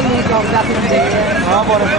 है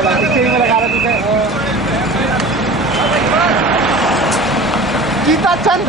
गीता चंद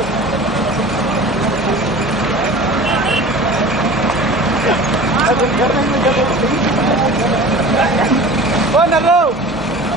ओ नरो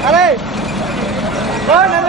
अरे ओ नरो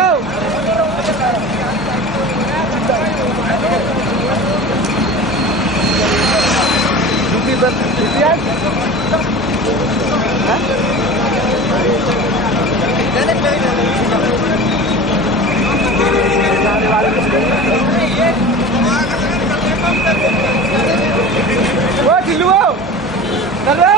Ты пьяный?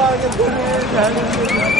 i'm going to do Yeah.